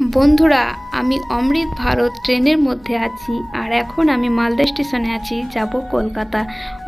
বন্ধুরা, আমি অমৃত ভারত ট্রেনের মধ্যে আছি আর এখন আমি মালদা স্টেশনে আছি, যাব কলকাতা।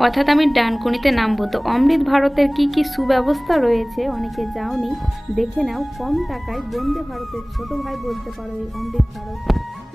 অর্থাৎ আমি ডানকুনিতে নামবো। তো অমৃত ভারতের কি কি সুব্যবস্থা রয়েছে অনেকে যাওনি, দেখে নাও। কম টাকায় বন্দে ভারতের ছোট ভাই বলতে পারো এই অমৃত ভারত।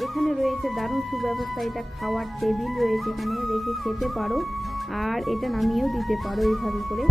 এখানে রয়েছে দারুণ সুব্যবস্থা। এটা খাওয়ার টেবিল রয়েছে এখানে, রেখে খেতে পারো। আর এটা নামিয়েও দিতে পারো এইভাবে করে।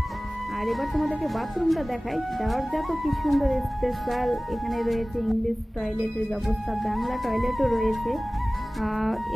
আর এবার তোমাদেরকে বাথরুমটা দেখাই। দরজা তো কি সুন্দর স্পেশাল এখানে রয়েছে ইংলিশ টয়লেটের ব্যবস্থা, বাংলা টয়লেটও রয়েছে।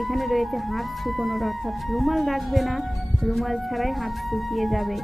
এখানে রয়েছে হাত শুকোনোর অর্থাৎ রুমাল রাখবে না। রুমাল ছাড়াই হাত শুকিয়ে যাবে।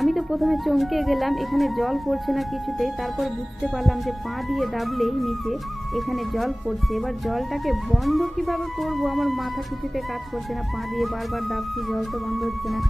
আমি তো প্রথমে চমকে গেলাম, এখানে জল পড়ছে না কিছুতেই। তারপর বুঝতে পারলাম যে পা দিয়ে দাবলেই নিচে এখানে জল পড়ছে। এবার জলটাকে বন্ধ কীভাবে করব? আমার মাথা কিছুতে কাজ করছে না। পা দিয়ে বারবার দাবছি, জল তো বন্ধ হচ্ছে না।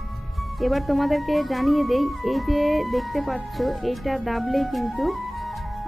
এবার তোমাদেরকে জানিয়ে দেই, এই যে দেখতে পাচ্ছ, এইটা দাবলেই কিন্তু,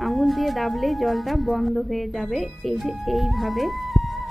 আঙুল দিয়ে দাবলেই জলটা বন্ধ হয়ে যাবে। এই যে এইভাবে।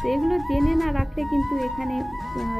তো এগুলো জেনে না রাখলে কিন্তু এখানে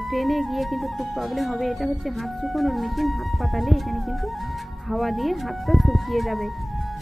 ট্রেনে গিয়ে কিন্তু খুব প্রবলেম হবে। এটা হচ্ছে হাত শুকোনোর মেশিন হাত পাতালে এখানে কিন্তু হাওয়া দিয়ে হাতটা শুকিয়ে যাবে।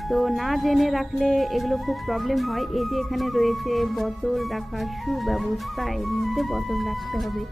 তো না জেনে রাখলে এগুলো খুব প্রবলেম হয়। এই যে এখানে রয়েছে, বোতল রাখার সুব্যবস্থা। এর মধ্যে বোতল রাখতে হবে।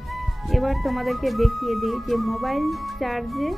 এবার তোমাদেরকে দেখিয়ে দিই যে মোবাইল চার্জে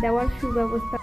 দেওয়ার সুব্যবস্থা।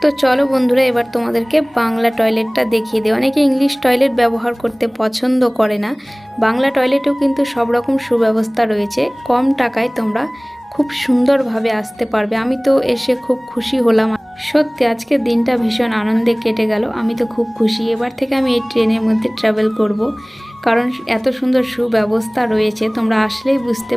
তো চলো বন্ধুরা, এবার তোমাদেরকে বাংলা টয়লেটটা দেখিয়ে দিই। অনেকে ইংলিশ টয়লেট ব্যবহার করতে পছন্দ করে না। বাংলা টয়লেটেও কিন্তু সব রকম সুব্যবস্থা রয়েছে। কম টাকায় তোমরা খুব সুন্দরভাবে আসতে পারবে। আমি তো এসে খুব খুশি হলাম। সত্যি, আজকে দিনটা ভীষণ আনন্দে কেটে গেল। আমি তো খুব খুশি। এবার থেকে আমি এই ট্রেনের মধ্যে ট্রাভেল করব। কারণ এত সুন্দর সুব্যবস্থা রয়েছে। তোমরা আসলেই বুঝতে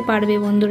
পারবে বন্ধুরা।